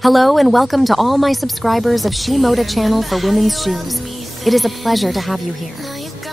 Hello and welcome to all my subscribers of shemoda channel for women's shoes. It is a pleasure to have you here.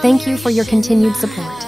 Thank you for your continued support.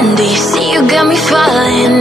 And do you see you got me falling in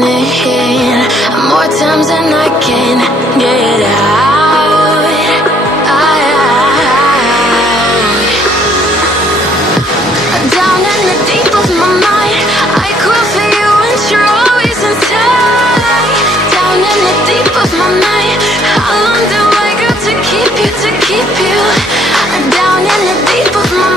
more times than I can get out?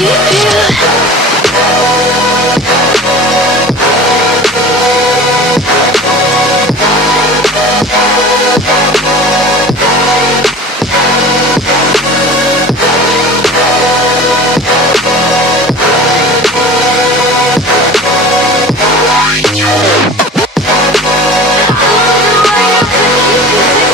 You,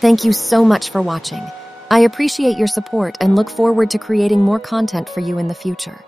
Thank you so much for watching. I appreciate your support and look forward to creating more content for you in the future.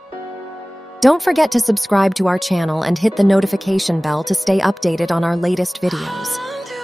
Don't forget to subscribe to our channel and hit the notification bell to stay updated on our latest videos.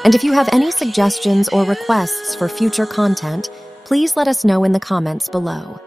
And if you have any suggestions or requests for future content, please let us know in the comments below.